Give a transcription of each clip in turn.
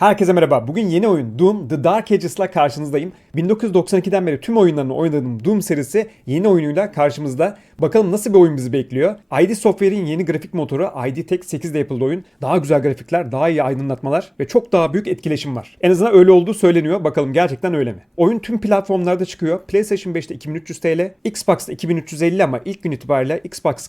Herkese merhaba. Bugün yeni oyun Doom The Dark Ages'la karşınızdayım. 1992'den beri tüm oyunlarını oynadığım Doom serisi yeni oyunuyla karşımızda. Bakalım nasıl bir oyun bizi bekliyor. ID Software'in yeni grafik motoru ID Tech 8'de yapıldı oyun. Daha güzel grafikler, daha iyi aydınlatmalar ve çok daha büyük etkileşim var. En azından öyle olduğu söyleniyor. Bakalım gerçekten öyle mi? Oyun tüm platformlarda çıkıyor. PlayStation 5'te 2300 TL, Xbox'ta 2350 ama ilk gün itibariyle Xbox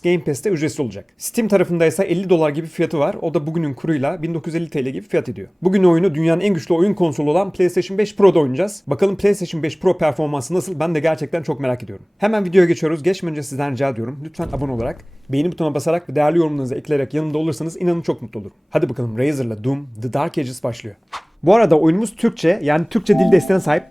Game Pass'te ücretsiz olacak. Steam tarafında ise 50 dolar gibi fiyatı var. O da bugünün kuruyla 1950 TL gibi fiyat ediyor. Bugün oyunu dünyanın en güçlü oyun konsolu olan PlayStation 5 Pro'da oynayacağız. Bakalım PlayStation 5 Pro performansı nasıl? Ben de gerçekten çok merak ediyorum. Hemen videoya geçiyoruz. Geçmeden önce sizden rica ediyorum. Lütfen abone olarak, beğeni butonuna basarak ve değerli yorumlarınızı ekleyerek yanımda olursanız inanın çok mutlu olurum. Hadi bakalım Razer'la Doom The Dark Ages başlıyor. Bu arada oyunumuz Türkçe yani Türkçe dil desteğine sahip.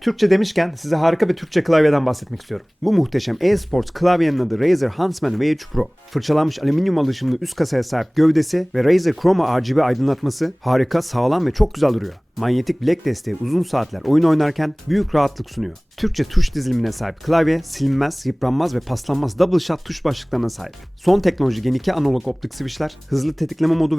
Türkçe demişken size harika bir Türkçe klavyeden bahsetmek istiyorum. Bu muhteşem e-sports klavyenin adı Razer Huntsman V3 Pro. Fırçalanmış alüminyum alışımlı üst kasaya sahip gövdesi ve Razer Chroma RGB aydınlatması harika, sağlam ve çok güzel duruyor. Manyetik bilek desteği uzun saatler oyun oynarken büyük rahatlık sunuyor. Türkçe tuş dizilimine sahip klavye silinmez, yıpranmaz ve paslanmaz double shot tuş başlıklarına sahip. Son teknoloji Gen 2 analog optik switchler, hızlı tetikleme modu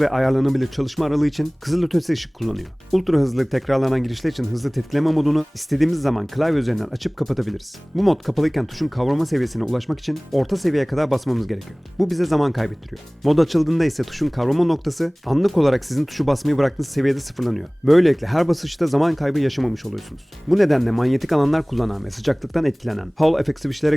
ve ayarlanabilir çalışma aralığı için kızılötesi ışık kullanıyor. Ultra hızlı tekrarlanan girişler için hızlı tetikleme modunu istediğimiz zaman klavye üzerinden açıp kapatabiliriz. Bu mod kapalıyken tuşun kavrama seviyesine ulaşmak için orta seviyeye kadar basmamız gerekiyor. Bu bize zaman kaybettiriyor. Mod açıldığında ise tuşun kavrama noktası anlık olarak sizin tuşu basmayı bıraktığınız seviyede sıfırlanıyor. Böylelikle her basışta zaman kaybı yaşamamış oluyorsunuz. Bu nedenle manyetik alanlar kullanan ve sıcaklıktan etkilenen Hall FX switchlere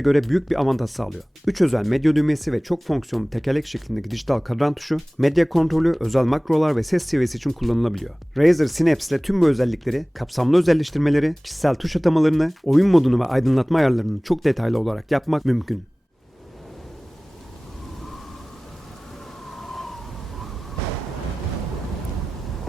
göre büyük bir avantaj sağlıyor. 3 özel medya düğmesi ve çok fonksiyonlu tekerlek şeklindeki dijital kadran tuşu, medya kontrolü, özel makrolar ve ses seviyesi için kullanılabiliyor. Razer Synapse ile tüm bu özellikleri, kapsamlı özelleştirmeleri, kişisel tuş atamalarını, oyun modunu ve aydınlatma ayarlarını çok detaylı olarak yapmak mümkün.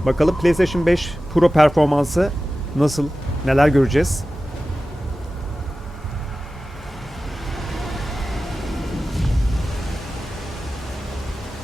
Bakalım PlayStation 5 Pro performansı nasıl? Neler göreceğiz?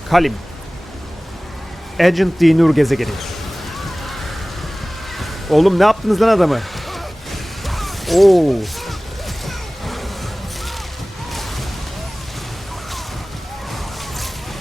Kalim. Agent D. Nur gezegeni. Oğlum ne yaptınız lan adamı? Oo.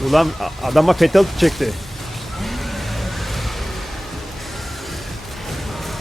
Ulan adama fatality çekti.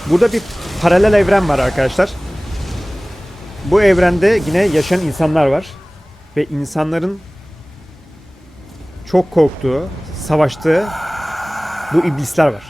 Burada bir paralel evren var arkadaşlar. Bu evrende yine yaşayan insanlar var. Ve insanların çok korktuğu, savaştığı bu iblisler var.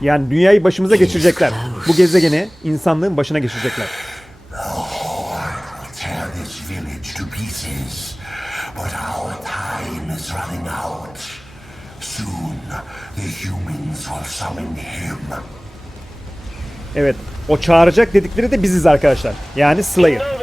Yani dünyayı başımıza geçirecekler. Bu gezegeni insanlığın başına geçirecekler. Tear this village to pieces, but our time is running out. Soon, the humans will summon him. Evet, o çağıracak dedikleri de biziz arkadaşlar. Yani Slayer.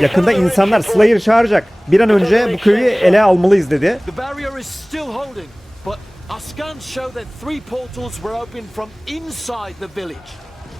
Yakında insanlar Slayer'ı çağıracak. Bir an önce bu köyü ele almalıyız dedi. The barrier is still holding, but our scans show that three portals were opened from inside the village.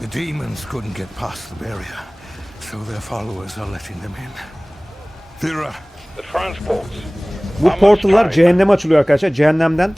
The demons couldn't get past the barrier, so their followers are letting them in. Thera, The transports. Bu portallar cehenneme açılıyor arkadaşlar. Cehennemden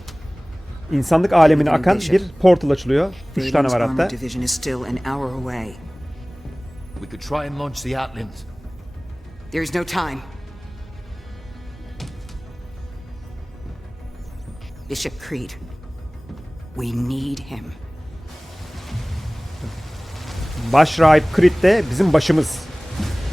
insanlık alemine akan bir portal açılıyor. Üç tane var hatta. We could try and launch the Atlands. There is no time. Bishop Creed. We need him. Baş rahip Crit de bizim başımız.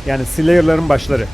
Yani Slayer'ların başları.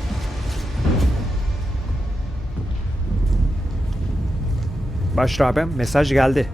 Baş rahibem mesaj geldi.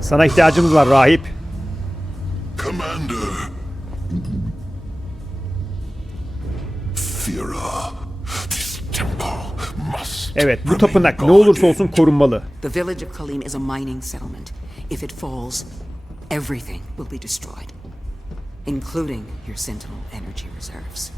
Sana ihtiyacımız var rahip. Evet bu tapınak ne olursa olsun korunmalı. The village of Kalim is a mining settlement. If it falls, everything will be destroyed, including your Sentinel energy reserves.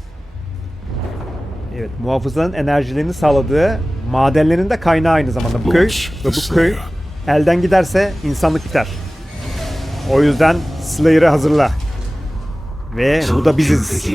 Evet muhafızların enerjilerini sağladığı madenlerin de kaynağı aynı zamanda bu köy. Ve bu köy elden giderse insanlık biter. O yüzden Slayer'ı hazırla. Ve bu da biziz.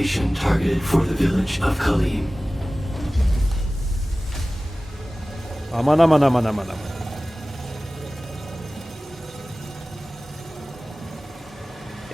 Aman aman aman aman aman.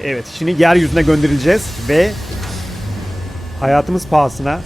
Evet şimdi yeryüzüne gönderileceğiz ve hayatımız pahasına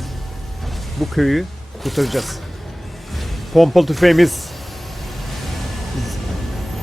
bu köyü kurtaracağız. Pompalı tüfeğimiz,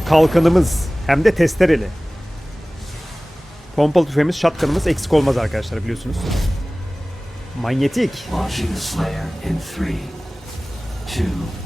kalkanımız hem de testereli. Pompalı tüfeğimiz, shotgunımız eksik olmaz arkadaşlar biliyorsunuz. Manyetik. Launching the Slayer in three, two, one. Release.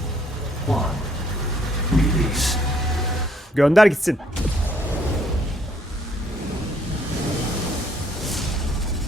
Gönder gitsin.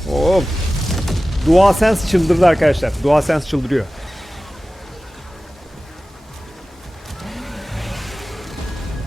Hop. DualSense çıldırdı arkadaşlar. DualSense çıldırıyor.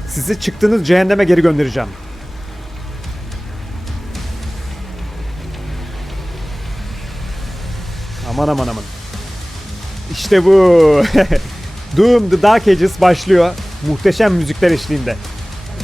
Sizi çıktığınız cehenneme geri göndereceğim. Aman aman aman. İşte bu. Doom The Dark Ages başlıyor. Muhteşem müzikler eşliğinde.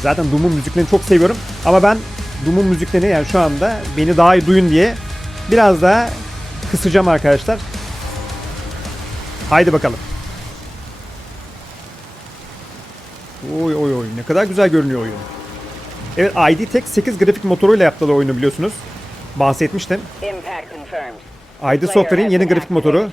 Zaten Doom'un müziklerini çok seviyorum. Ama ben Doom'un müziklerini yani şu anda beni daha iyi duyun diye biraz daha kısacağım arkadaşlar. Haydi bakalım. Oy oy oy ne kadar güzel görünüyor oyun. Evet ID Tech 8 grafik motoruyla yaptılar oyunu biliyorsunuz. Bahsetmiştim. ID Software'in yeni grafik motoru.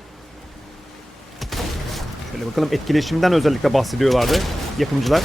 Şöyle bakalım etkileşimden özellikle bahsediyorlardı yapımcılar.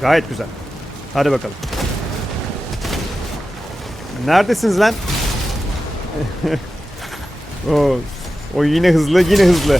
Gayet güzel. Hadi bakalım. Neredesiniz lan? o, o yine hızlı, yine hızlı.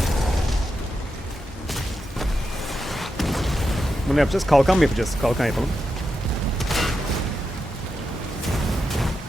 Bunu yapacağız. Kalkan mı yapacağız? Kalkan yapalım.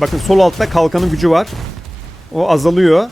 Bakın sol altta kalkanın gücü var. O azalıyor.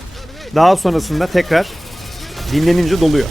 Daha sonrasında tekrar dinlenince doluyor.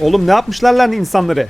Oğlum ne yapmışlar lan insanları?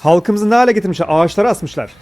Halkımızı ne hale getirmişler? Ağaçlara asmışlar.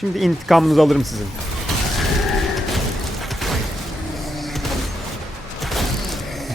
Şimdi intikamınızı alırım sizin.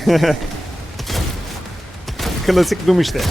Klasik Doom işte.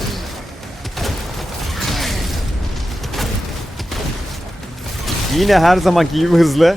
Yine her zamanki gibi hızlı.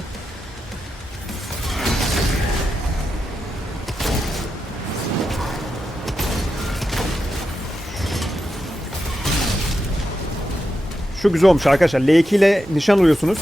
Şu güzel olmuş arkadaşlar. L2 ile nişan alıyorsunuz.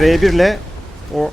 R1 ile o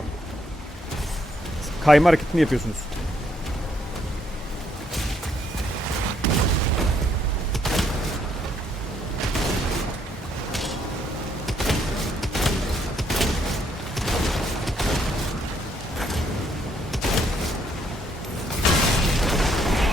kayma hareketini yapıyorsunuz.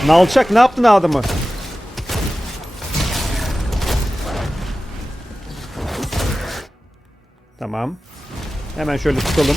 Nalçak ne yaptın adamı? Tamam. Hemen şöyle tutalım.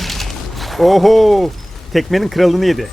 Oho! Tekmenin kralını yedi.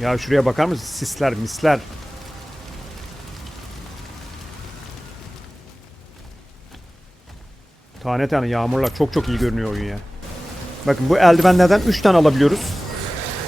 Ya şuraya bakar mısın? Sisler, misler. Tane tane yağmurlar çok çok iyi görünüyor oyun ya. Bakın bu eldivenlerden 3 tane alabiliyoruz.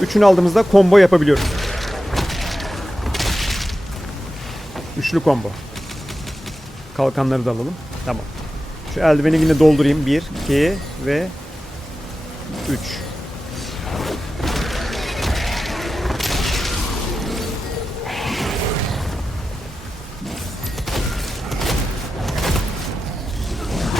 Üçünü aldığımızda combo yapabiliyoruz. Üçlü combo. Kalkanları da alalım. Tamam. Şu eldiveni yine doldurayım. 1, 2 ve 3.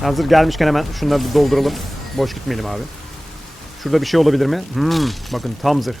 Hazır gelmişken hemen şunları dolduralım. Boş gitmeyelim abi. Şurada bir şey olabilir mi? Hmm, bakın tam zırh.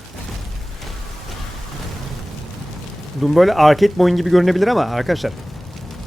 Doom böyle arcade oyun gibi görünebilir ama arkadaşlar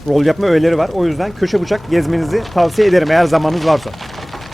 rol yapma öğeleri var. O yüzden köşe bıçak gezmenizi tavsiye ederim eğer zamanınız varsa.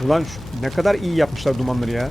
Ulan şu, ne kadar iyi yapmışlar dumanları ya.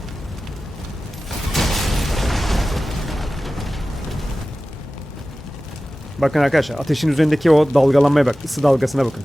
Bakın arkadaşlar ateşin üzerindeki o dalgalanmaya bak. ısı dalgasına bakın.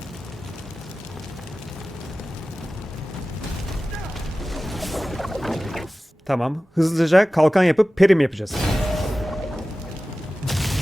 Tamam. Hızlıca kalkan yapıp perim yapacağız.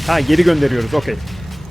Ha geri gönderiyoruz. Okey.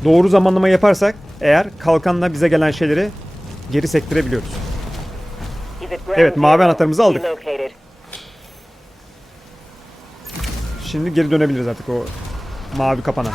Doğru zamanlama yaparsak eğer kalkanla bize gelen şeyleri geri sektirebiliyoruz. Evet, mavi anahtarımızı aldık. Şimdi geri dönebiliriz artık o mavi kapana.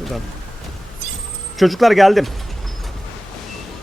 Buradan. Çocuklar geldim.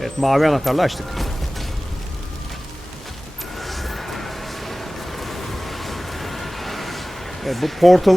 Evet mavi anahtarla açtık. Bu portal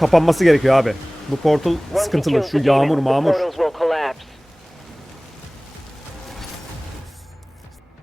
kapanması gerekiyor abi. Bu portal sıkıntılı. Şu yağmur mağmur.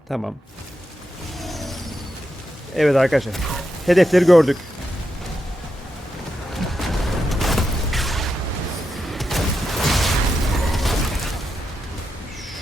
Tamam. Evet arkadaşlar. Hedefleri gördük.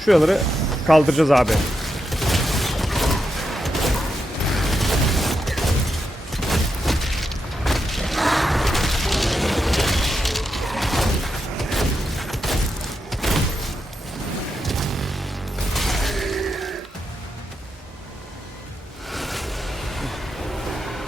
Şuraları kaldıracağız abi.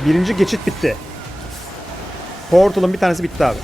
Birinci geçit bitti. Portal'ın bir tanesi bitti abi.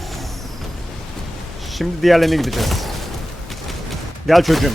Şimdi diğerlerine gideceğiz. Gel çocuğum.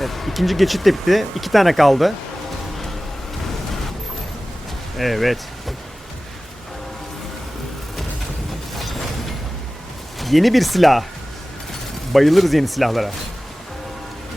Evet, ikinci geçit de bitti. İki tane kaldı. Evet. Yeni bir silah. Bayılırız yeni silahlara.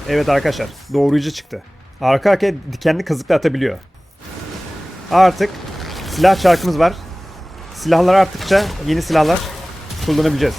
Evet arkadaşlar, doğruyucu çıktı. Arka arkaya dikenli kazıkla atabiliyor. Artık silah çarkımız var. Silahlar arttıkça yeni silahlar kullanabileceğiz.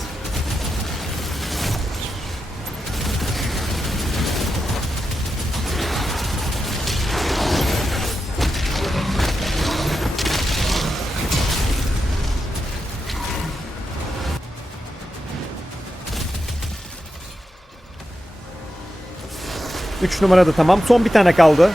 Üç numarada tamam. Son bir tane kaldı.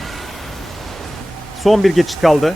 Son bir geçit kaldı.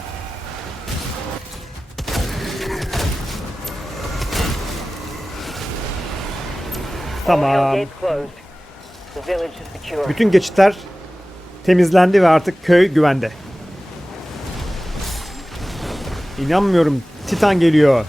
Tamam. Bütün geçitler temizlendi ve artık köy güvende. İnanmıyorum. Titan geliyor.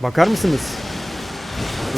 Bakar mısınız?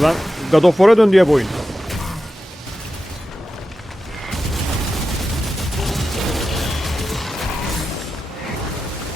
Ulan God of War'a döndü ya bu oyun.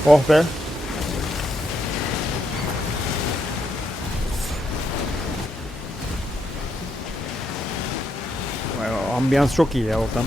Oh be. Ambiyans çok iyi ya ortam.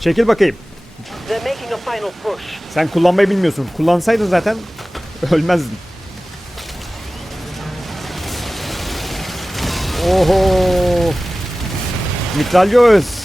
Çekil bakayım. Sen kullanmayı bilmiyorsun. Kullansaydın zaten ölmezdin. Oho. Mitralyöz.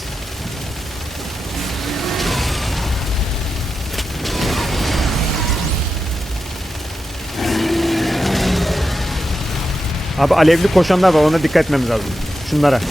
Abi alevli koşanlar var ona dikkat etmemiz lazım. Şunlara.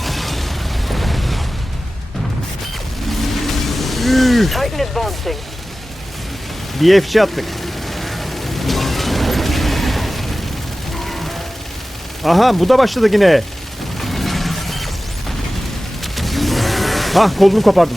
Advancing. BFC attık. Aha bu da başladı yine. Hah kolunu kopardım.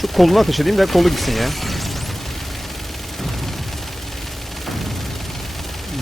Şu kolunu ateş edeyim de kolu gitsin ya.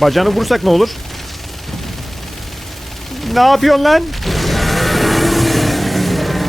Bacağını vursak ne olur? Ne yapıyorsun lan?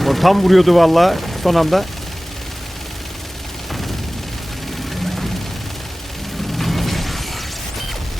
O tam vuruyordu valla son anda.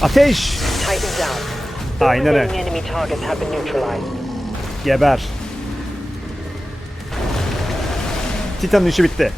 Ateş! Aynen öyle. Geber. Titan'ın işi bitti.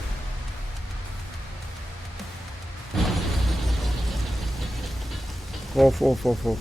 Of of of of.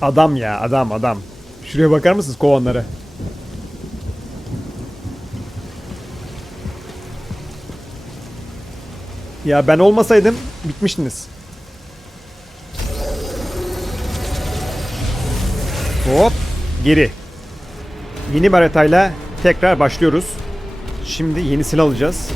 Adam ya adam adam. Şuraya bakar mısınız kovanlara? Ya ben olmasaydım bitmiştiniz. Hop geri. Yeni bir haritayla tekrar başlıyoruz. Şimdi yeni silah alacağız.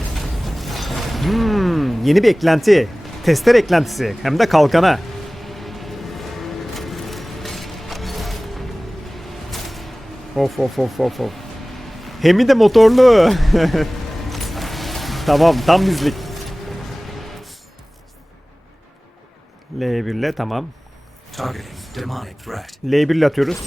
Hmm, yeni bir eklenti. Tester eklentisi. Hem de kalkana. Of of of of of. Hem de motorlu. tamam tam bizlik. L1 ile tamam. Targeting demonic threat. L1 ile atıyoruz.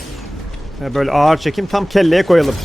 Böyle ağır çekim tam kelleye koyalım.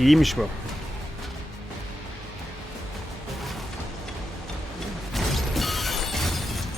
İyiymiş bu.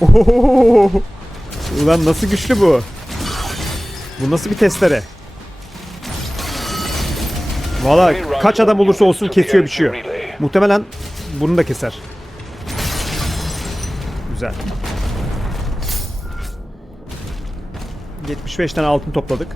Ohohoho! Ulan nasıl güçlü bu? Bu nasıl bir testere? Valla kaç adam olursa olsun kesiyor biçiyor. Muhtemelen bunu da keser. Güzel. 75 tane altın topladık.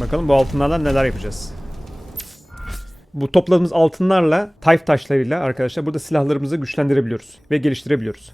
Bakalım bu altınlardan neler yapacağız. Bu topladığımız altınlarla, tayf taşlarıyla arkadaşlar burada silahlarımızı güçlendirebiliyoruz ve geliştirebiliyoruz.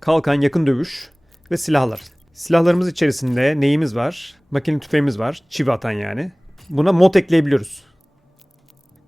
Kalkan, yakın dövüş ve silahlar. Silahlarımız içerisinde neyimiz var? Makine tüfeğimiz var. Çivi atan yani. Buna mod ekleyebiliyoruz.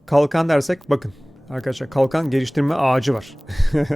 Kalkan dersek bakın. Arkadaşlar kalkan geliştirme ağacı var.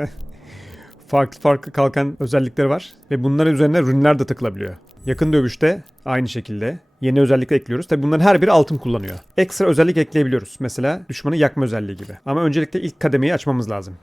farklı farklı kalkan özellikleri var. Ve bunların üzerine rünler de takılabiliyor. Yakın dövüşte aynı şekilde yeni özellikler ekliyoruz. Tabi bunların her biri altın kullanıyor. Ekstra özellik ekleyebiliyoruz. Mesela düşmanı yakma özelliği gibi. Ama öncelikle ilk kademeyi açmamız lazım.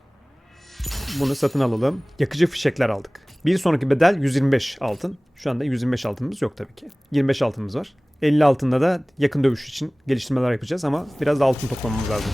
Bunu satın alalım. Yakıcı fişekler aldık. Bir sonraki bedel 125 altın. Şu anda 125 altınımız yok tabii ki. 25 altınımız var. 50 altında da yakın dövüş için geliştirmeler yapacağız ama biraz da altın toplamamız lazım.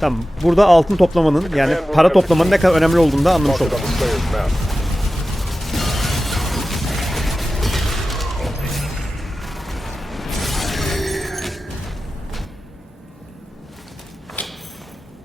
Tamam. Burada altın toplamanın yani para toplamanın ne kadar önemli olduğunu da anlamış olduk.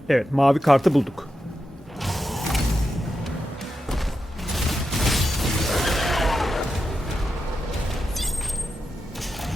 Evet, mavi kartı bulduk.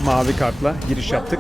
Mavi kartla giriş yaptık.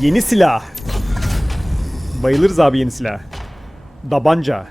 Yeni silah. Bayılırız abi yeni silah. Dabanca.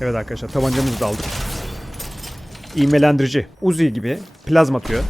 Evet arkadaşlar tabancamızı da aldık. İğmelendirici. Uzi gibi plazma atıyor.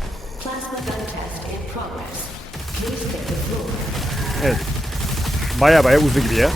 Baya baya Uzi gibi ya.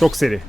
Çok seri.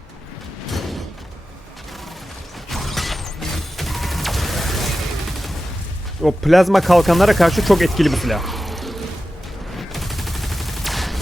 O plazma kalkanlara karşı çok etkili bir silah.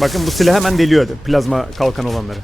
Bakın bu silah hemen deliyor plazma kalkan olanları.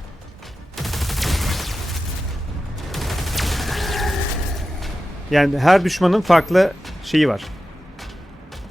Yani her düşmanın farklı şeyi var.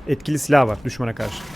Etkili silah var düşmana karşı.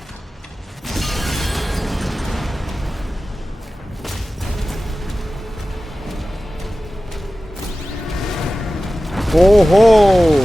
Oho!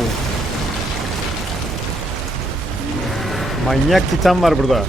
Manyak titan var burada.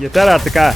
Yeter artık ha.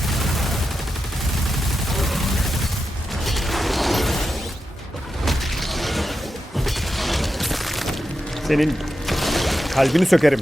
Senin kalbini sökerim.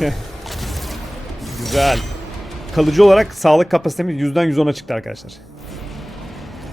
Güzel. Kalıcı olarak sağlık kapasitemiz yüzden 110'a çıktı arkadaşlar.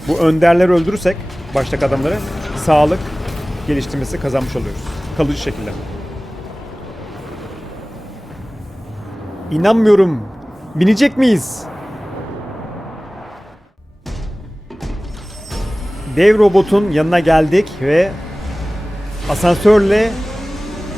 Bu önderleri öldürürsek baştaki adamları sağlık geliştirmesi kazanmış oluyoruz. Kalıcı şekilde. İnanmıyorum. Binecek miyiz? Dev robotun yanına geldik ve asansörle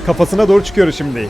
kafasına doğru çıkıyoruz şimdi.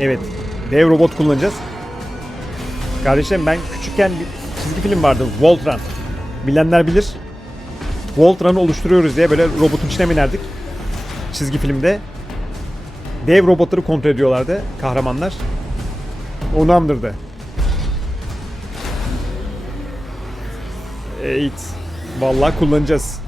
Evet, dev robot kullanacağız. Kardeşim ben küçükken bir çizgi film vardı, Voltron. Bilenler bilir. Voltron'u oluşturuyoruz diye böyle robotun içine binerdik. Çizgi filmde. Dev robotları kontrol ediyorlardı kahramanlar. Onu andırdı. Evet. Vallahi kullanacağız.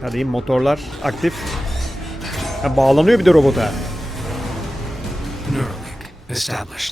Hadi motorlar aktif. Ha, bağlanıyor bir de robota.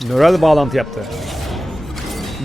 Nöral bağlantı yaptı.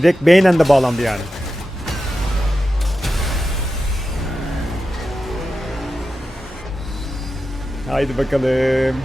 Direkt beynen de bağlandı yani. Haydi bakalım.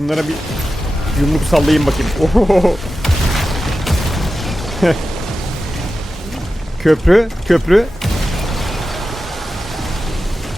Şunlara bir yumruk sallayayım bakayım. Köprü, köprü.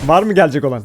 Var mı gelecek olan?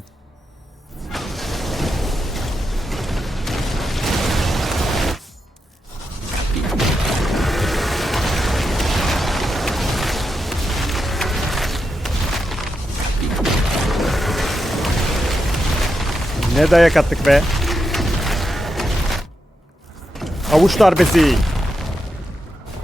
Ne dayak attık be. Avuç darbesi.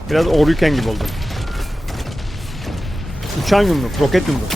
Biraz Oryuken gibi oldu. Uçan yumruk, roket yumruk.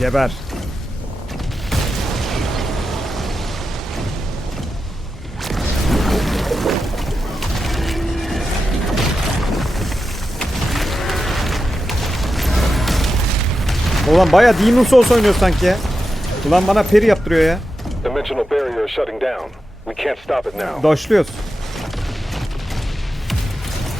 Geber. Ulan baya Demon Souls oynuyor sanki ya. Ulan bana peri yaptırıyor ya. Dimensional barrier shutting down. We can't stop it now. Doşluyoruz.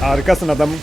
Harikasın adamım.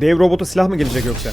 Dev robotu silah mı gelecek yoksa?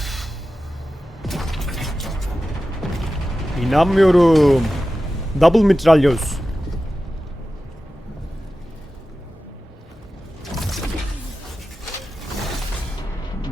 İnanmıyorum. Double mitralyoz.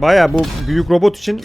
Baya bu büyük robot için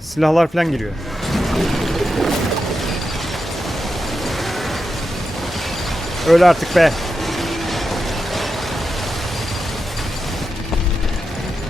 silahlar falan geliyor. Öyle artık be.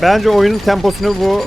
Bence oyunun temposunu bu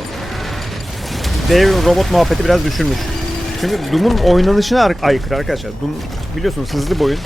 dev robot muhabbeti biraz düşürmüş. Çünkü Doom'un oynanışına aykırı arkadaşlar. Doom biliyorsunuz hızlı bir oyun.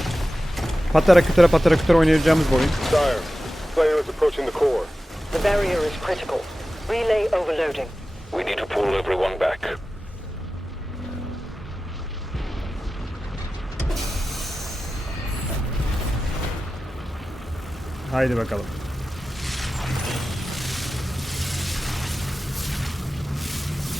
Patara kütara patara kütara oynayacağımız bir oyun. Sire, Slayer is approaching the core. The barrier is critical. Relay overloading. We need to pull everyone back. Haydi bakalım.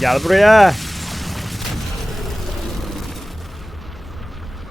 Gel buraya.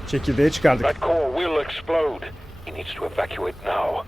Çekirdeği çıkardık. That core will explode. He needs to evacuate now.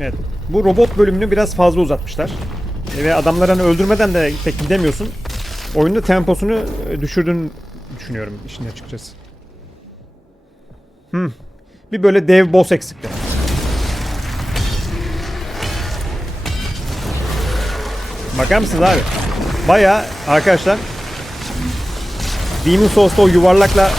Evet. Bu robot bölümünü biraz fazla uzatmışlar. E, Ve adamları hani öldürmeden de pek gidemiyorsun. Oyunda temposunu e, düşürdüğünü düşünüyorum işin açıkçası. Hmm. Bir böyle dev boss eksikti. Bakar mısınız abi? Baya arkadaşlar Demon Souls'ta o yuvarlakla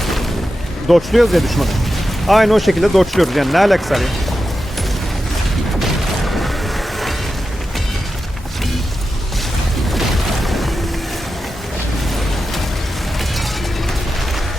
dodge'luyoruz ya düşmanı. Aynı o şekilde dodge'luyoruz. Yani ne alakası var ya?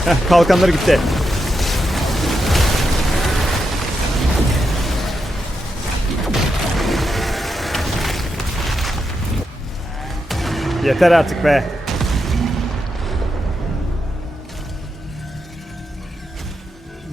Heh, kalkanları gitti. Yeter artık be.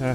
Heh.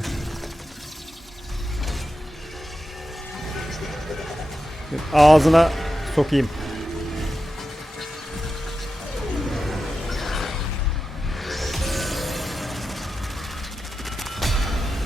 Ağzına sokayım.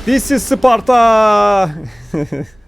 This is Sparta.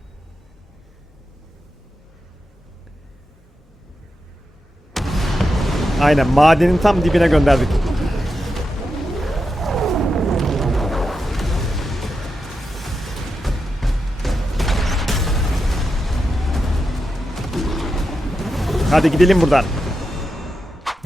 Aynen madenin tam dibine gönderdik. Hadi gidelim buradan.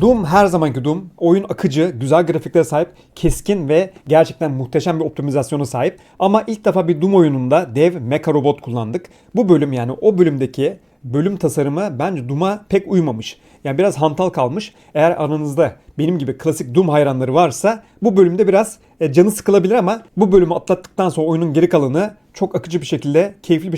Doom her zamanki Doom. Oyun akıcı, güzel grafiklere sahip, keskin ve gerçekten muhteşem bir optimizasyona sahip. Ama ilk defa bir Doom oyununda dev mecha robot kullandık. Bu bölüm yani o bölümdeki bölüm tasarımı bence Doom'a pek uymamış. Yani biraz hantal kalmış. Eğer aranızda benim gibi klasik Doom hayranları varsa bu bölümde biraz e, canı sıkılabilir ama bu bölümü atlattıktan sonra oyunun geri kalanı çok akıcı bir şekilde, keyifli bir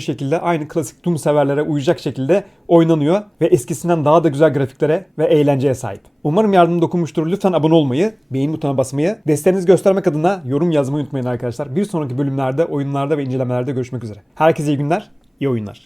şekilde aynı klasik Doom severlere uyacak şekilde oynanıyor ve eskisinden daha da güzel grafiklere ve eğlenceye sahip. Umarım yardım dokunmuştur. Lütfen abone olmayı, beğen butonuna basmayı, desteğinizi göstermek adına yorum yazmayı unutmayın arkadaşlar. Bir sonraki bölümlerde, oyunlarda ve incelemelerde görüşmek üzere. Herkese iyi günler, iyi oyunlar.